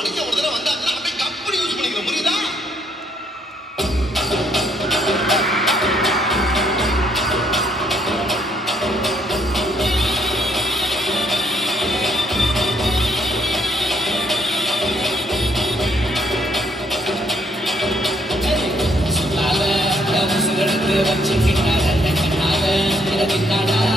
மனுஷன் ஒரு தடவை வந்தாச்சுன்னா அப்படியே கப்படி யூஸ் பண்ணிக்கிற புரியுதா?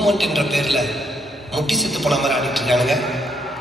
மூமெண்ட் என்ற பேரில் முட்டி செத்து போன மாதிரி ஆடிட்டு இருக்கானுங்க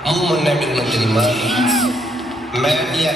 மூமெண்ட் எப்படி இருக்கணும் தெரியுமா மேன்லியா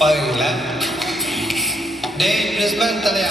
பாருங்களா டே பிரிஸ்பேன் தலையா?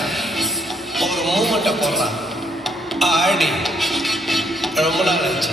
ஒரு மூமெண்ட்டை போடுறான் ஆடி. ரொம்ப நாள் ஆச்சு.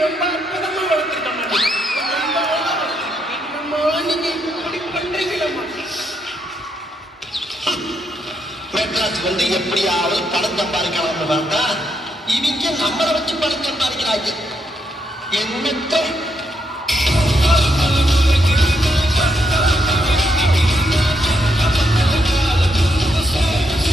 ரொம்ப அற்புதமா வளர்த்துருக்கோம் என்னம்மா நீங்க இப்படி பண்றீங்களம்மா மெட்ராஸ் வந்து எப்படியாவது பணம் சம்பாதிக்கலாம்னு பார்த்தா இவங்க நம்மளை வச்சு பணம் சம்பாதிக்கிறாங்க என்னத்தை?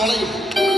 தொலையும்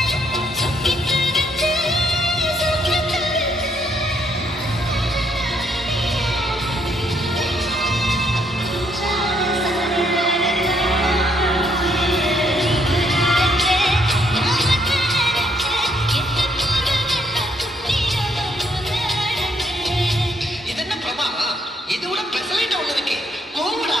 இது விட பெசலைட் ஒண்ணு இருக்கு. கோவிடா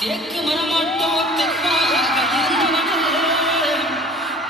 தேக்கு மரமாட்டோம் தெற்காக இருந்தவனே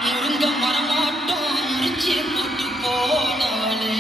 முருங்க மரமாட்டோம் முறிச்சி போட்டு போனவனே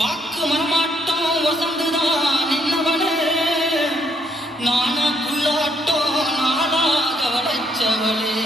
பாக்கு மரமாட்டோம் வசந்துதான் நின்னவனே நானா புல்லாட்டோம் நாளாக வளைச்சவளே.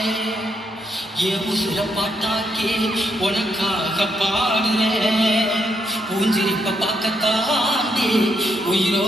ஏ உசுர பாட்டாக்கி உனக்காக பாடுறேன். பூஞ்சிரிப்ப பார்க்கத்தாண்டே உயிரோ